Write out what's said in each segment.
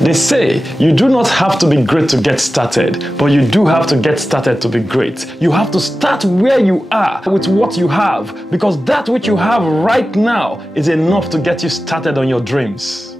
They say you do not have to be great to get started, but you do have to get started to be great. You have to start where you are with what you have, because that which you have right now is enough to get you started on your dreams.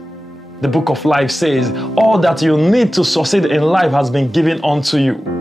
The book of life says, All that you need to succeed in life has been given unto you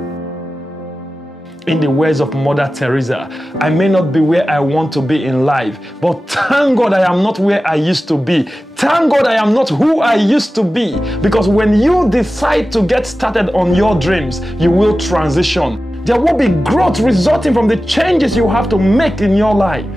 in the words of Mother Teresa, I may not be where I want to be in life, but thank God I am not where I used to be. Thank God I am not who I used to be. Because when you decide to get started on your dreams, you will transition. There will be growth resulting from the changes you have to make in your life.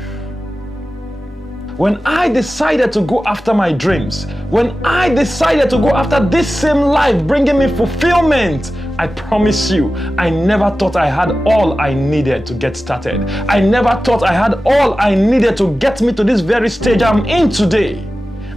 When I decided to go after my dreams, when I decided to go after this same life bringing me fulfillment, I promise you, I never thought I had all I needed to get started. I never thought I had all I needed to get me to this very stage I'm in today.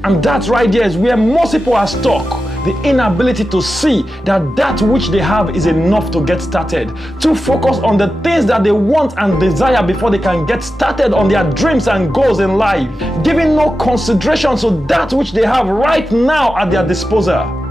And that right there is where most people are stuck. The inability to see that that which they have is enough to get started. To focus on the things that they want and desire before they can get started on their dreams and goals in life. Giving no consideration to that which they have right now at their disposal.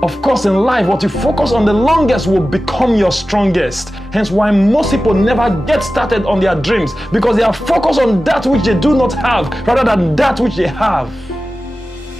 Of course, in life, what you focus on the longest will become your strongest. Hence, why most people never get started on their dreams because they are focused on that which they do not have rather than that which they have.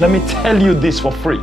Let me tell you this for free.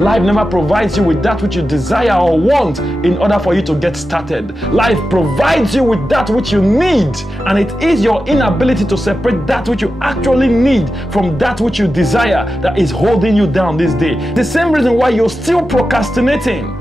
Life never provides you with that which you desire or want in order for you to get started. Life provides you with that which you need, and it is your inability to separate that which you actually need from that which you desire that is holding you down this day. The same reason why you're still procrastinating.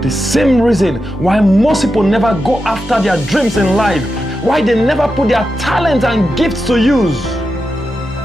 The same reason why most people never go after their dreams in life, why they never put their talent and gifts to use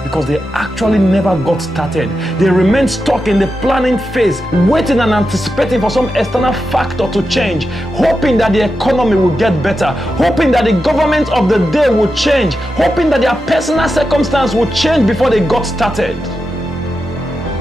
because they actually never got started. They remain stuck in the planning phase, waiting and anticipating for some external factor to change, hoping that the economy will get better, hoping that the government of the day will change, hoping that their personal circumstance will change before they got started.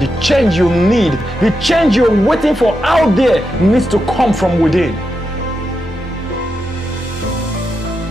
The change you need, the change you're waiting for out there needs to come from within.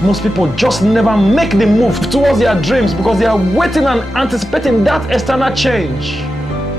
Most people just never make the move towards their dreams because they are waiting and anticipating that external change.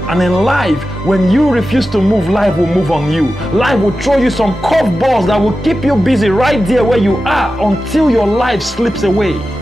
And in life, when you refuse to move, life will move on you. Life will throw you some curveballs that will keep you busy right there where you are until your life slips away.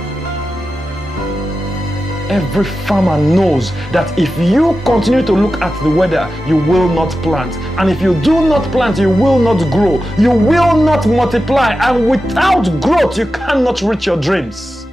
Every farmer knows that if you continue to look at the weather, you will not plant. And if you do not plant, you will not grow. You will not multiply. And without growth, you cannot reach your dreams.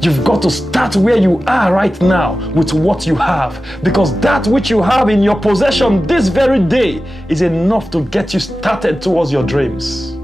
You've got to start where you are right now with what you have because that which you have in your possession this very day is enough to get you started towards your dreams.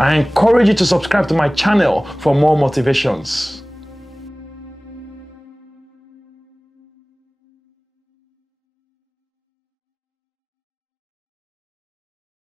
I encourage you to subscribe to my channel for more motivations.